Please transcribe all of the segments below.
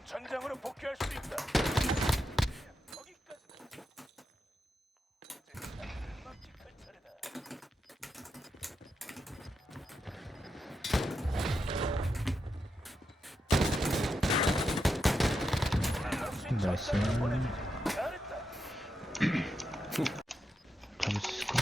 승리하면 전장으로 복귀할 수 있다. 거기까지. 만끽할 차례다. 나이스. 잘했다. 잡을 수 있을까?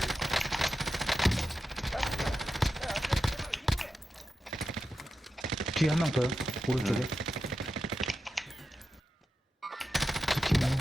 뒤에 한 명 더요. 오른쪽에. 두 팀이네.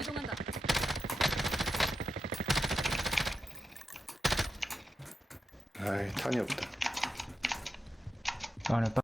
이동한다. 탄이 없다. 안에 딱.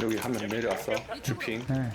여기 한 명 내려왔어. 주핑 네.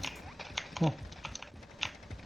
어,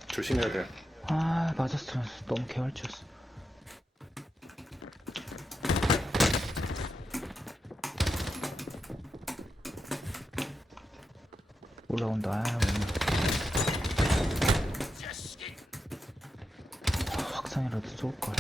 조심해야 돼. 아, 맞았어. 너무 개활치였어. 올라온다. 아, 오늘. 아, 확상이라도 쏠 걸.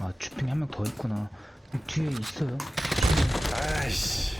아, 주핑 한명 더 있구나. 뒤에 있어요. 아이씨.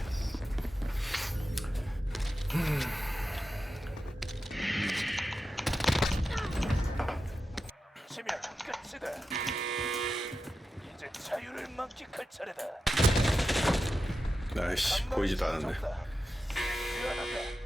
치면 끝이다. 이제 자유를 만끽할 차례다. 아이씨 보이지도 않았네. 졌다. 미안하다.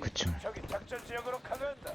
그쵸. 저기 작전 지역으로 강화한다.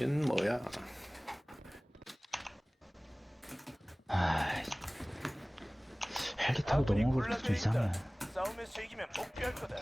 얘는 뭐야? 아, 헬기 타고 아군이 좀 군락에 이상해. 있다. 싸움에서 이기면 복귀할 거다.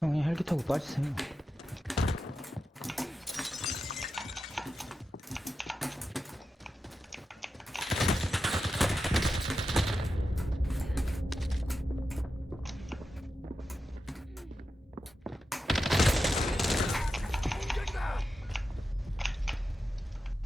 형이 헬기 타고 빠지세요.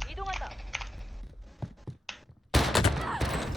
이동한다.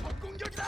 만 치면 끝이다.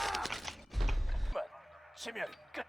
적을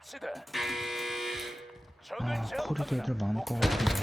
아, 코리도 애들 많을 것 같은데.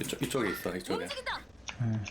이쪽 이쪽에 있어 이쪽에. 움직인다. 응.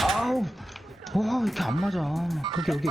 아우, 와, 이렇게 안 맞아. 그게 여기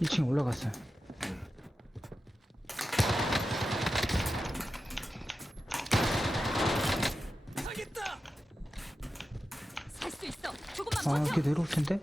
2층 올라갔어요. 살 수 있어. 조금만 아, 버텨. 이렇게 내려올 텐데?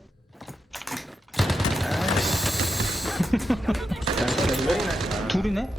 둘이네?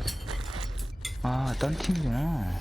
아, 딴 팀이구나.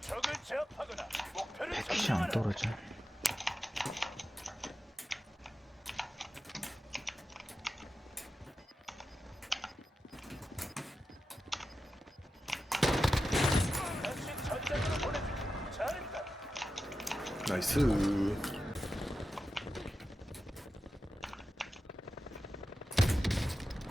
적을 제압하거나 목표를 안. 떨어져. 다시 전장으로 보내줘. 잘했다. 나이스.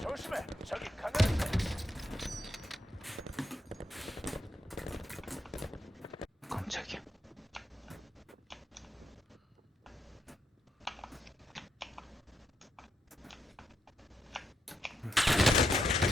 조심해. 저기 강화한다. 깜짝이야.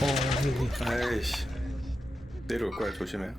어 여기 여기 아이씨. 내려올 거야 조심해.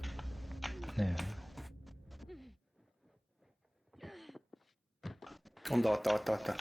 온다 왔다 왔다 왔다.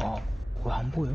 아, 왜 안 보여?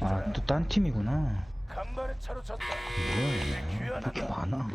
아, 또 딴 팀이구나. 뭐야, 얘. 왜 이렇게 많아?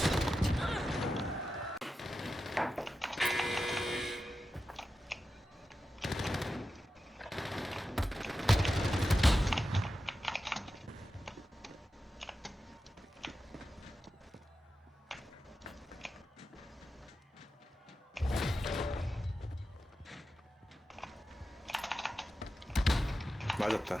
맞았다.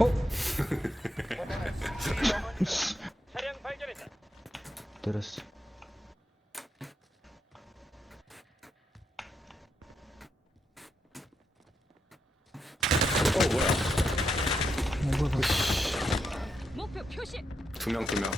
어? 차량 발견했다. 때렸어. 어 뭐야? 어, 뭐야, 뭐야. 목표 표시. 두 명 두 명.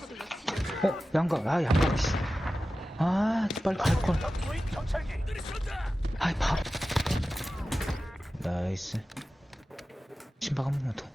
서둘러 치료. 어, 양각. 아, 양각. 씨. 아, 빨리 갈걸. 아이, 바로. 나이스. 신박 한 번만 더.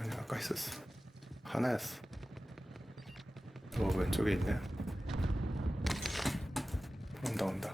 아니 아까 있었어. 하나였어. 어 왼쪽에 있네. 온다 온다.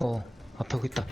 어, 앞에 여기 있다.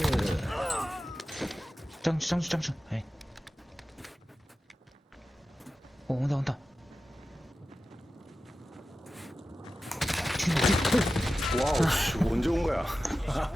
나이스. 짱수, 짱수, 짱수. 에이. 어, 온다, 온다. 와우 씨 언제 온 거야?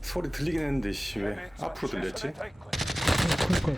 소리 들리긴 했는데 씨왜 앞으로 들렸지? 어, 그니까.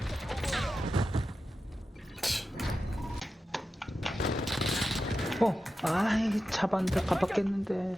어, 아이, 잡았는데, 가봤겠는데.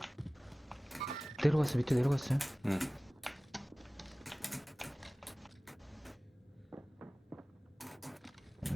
내려갔어, 밑에 내려갔어요. 응.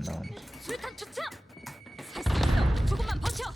나온다. 수류탄 투척. 살수 있어. 조금만 버텨.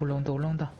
올라온다, 올라온다.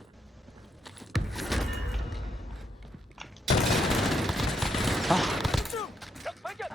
적 발견.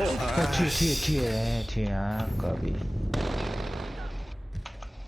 어, 뒤에, 뒤에, 뒤에, 뒤에, 아까비.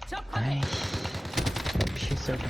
적. 아이, 피했어야 돼.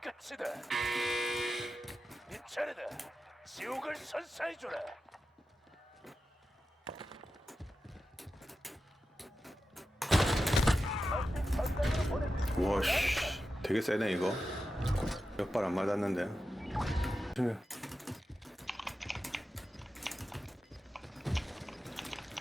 끝이다. 네 차례다. 지옥을 선사해줘라. 와 씨 되게 세네 이거. 몇발 안 맞았는데. 조심해.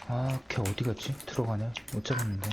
아, 걔 어디 갔지? 들어가네. 못 잡았는데.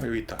아 여기 있다.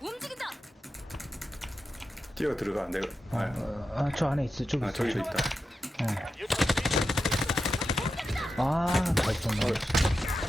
움직인다. 뛰어 들어가 내가. 아, 어, 아, 저 안에 있어. 저기 아 있어. 저기도 저기. 있다. 아, 잘.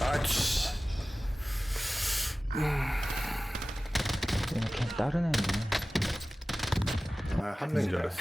아씨. 얘는 걔 다른 애네. 아 한 명인 줄 알았어.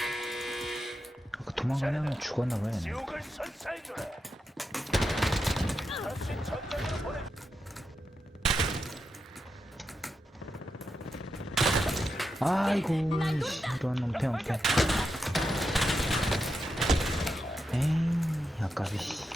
아까 도망가냐면 죽었나 봐요, 얘네. 지옥을 선사해줘라. 다시 전장으로 보내. 아이고, 씨, 이런 놈패, 놈패. 에이, 아까비, 씨.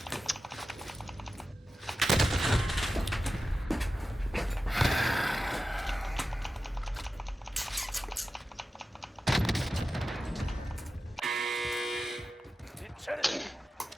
네 차례다.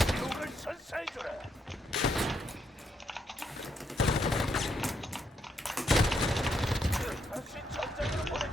지옥을 선사해줘라. 다시 전장으로 보내.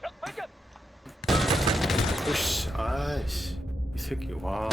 적 발견. 오씨 아이씨 이 새끼 와.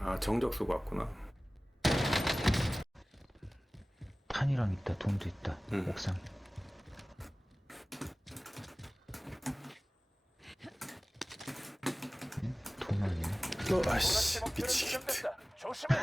아 정적 쓰고 왔구나. 판이랑 있다, 돈도 있다, 응. 옥상. 응? 돈 아니네. 어, 아씨 미치겠다. 조심해.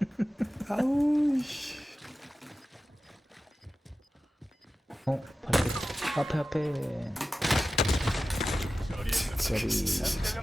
아우 씨. 어. 앞에 앞에 저리 거다.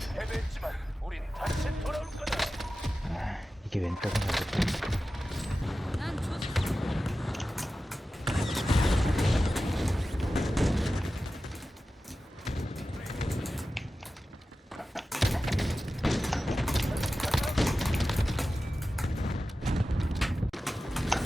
이게 웬 좋았어.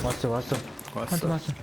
왔어 왔어 왔어. 왔어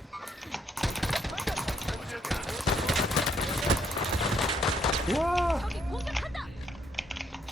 공격한다.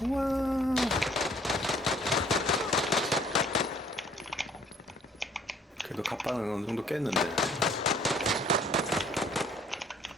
우와. 그래도 갑바는 어느 정도 깼는데.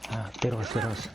아 내려갔어 내려갔어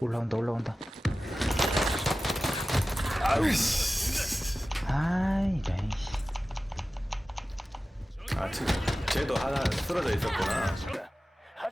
올라온다 올라온다 아이 이런 씨. 아, 진- 쟤도 하나 쓰러져 있었구나.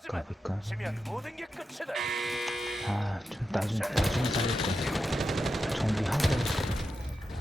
하지만 그러니까. 지면 모든 게 끝이다. 아 좀 나중 나중에 살릴 거야 정비하고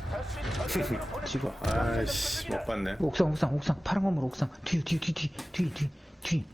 다시 전쟁으로 보내. 찍어 아이씨, 못 봤네. 옥상 옥상 옥상 파란 건물 옥상 뒤 뒤 뒤 뒤 뒤 뒤 뒤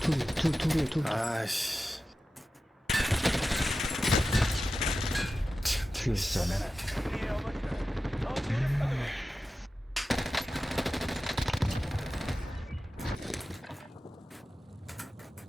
둘, 둘, 둘이에요, 둘. 아이씨. 뒤에 있잖아. 우리의 어머니가 더 노력하도록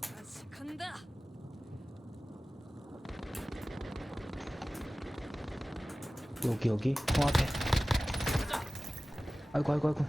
다시 간다. 여기, 여기. 어, 앞에. 아이고, 아이고, 아이고.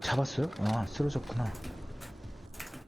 잡았어요? 아, 쓰러졌구나.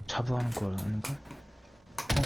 자부하는 거 아닌가? 어.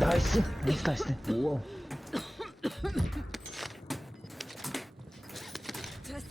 나이스! 나이스, 나이스. 우와.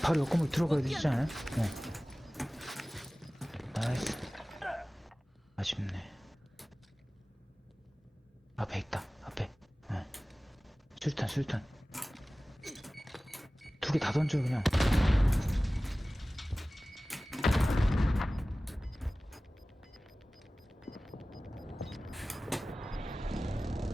바로 옆 건물 들어가야 되지 않아요? 어. 나이스. 아쉽네. 앞에 있다. 앞에. 어. 술탄. 두 개 다 던져 그냥.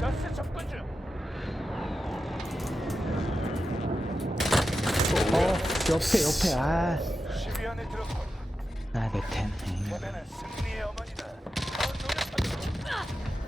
가스 접근 중. 어, 옆에, 옆에. 아, 시위 안에 들었고 아, 내 텐. 에이, 패배는 승리의 어머니다. 더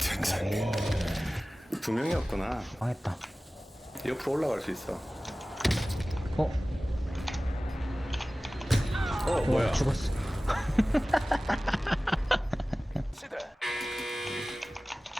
노력하도록. 에이, 두 명이었구나. 망했다. 옆으로 올라갈 수 있어. 어, 어, 뭐야. 어, 죽었어. 시다.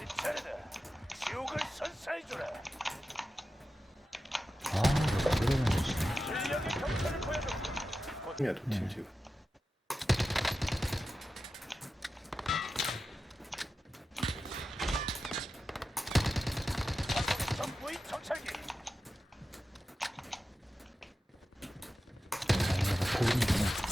이 차례다. 지옥을 선사해주라. 아, 왜 그러는 거지? 실력의 경찰을 보여줘. 팀이야, 두 팀, 지금.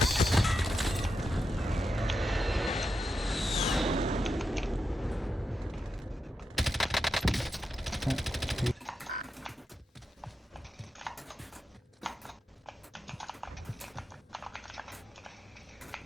씨.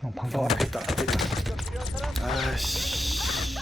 형, 어, 방방. 앞에 있다, 앞에 있다. 아이씨.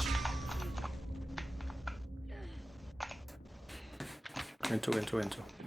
왼쪽, 왼쪽, 왼쪽.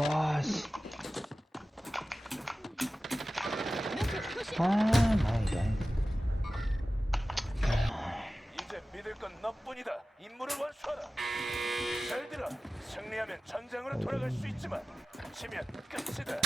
와, 씨. 아, 나이, 나이. 이제 믿을 건 너뿐이다. 임무를 완수하라. 잘 들어. 승리하면 전장으로 돌아갈 수 있지만 지면 끝이다.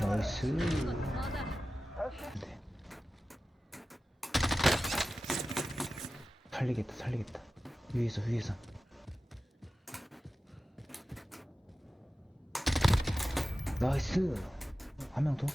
나이스. 네. 살리겠다, 살리겠다. 위에서, 위에서. 나이스. 한 명 더?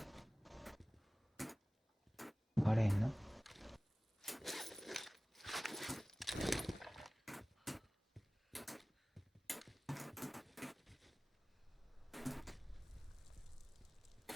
아래에 있나?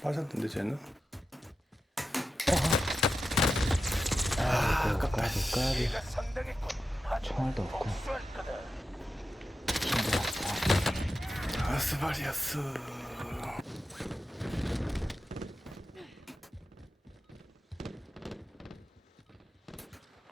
빠졌던데, 쟤는? 까비, 까비. 상당했군. 총알도 없고 거다. 아스바리아스.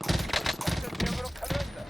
공격력으로 가능한다.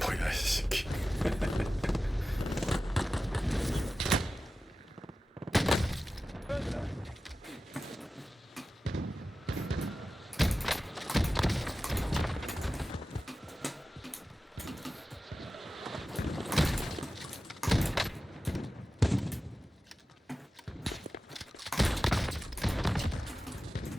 뭐야 이 새끼.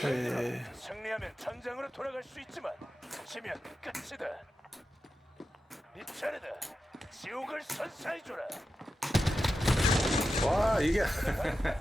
간다. 네. 승리하면 돌아갈 수 있지만 지면 끝이다. 네 차례다. 지옥을 선사해줘라. 와 이게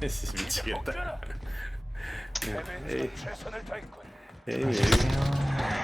씨, 이제 미치겠다. 에이. 해변에서 최선을 다했군. 에이, 에이. 안녕하세요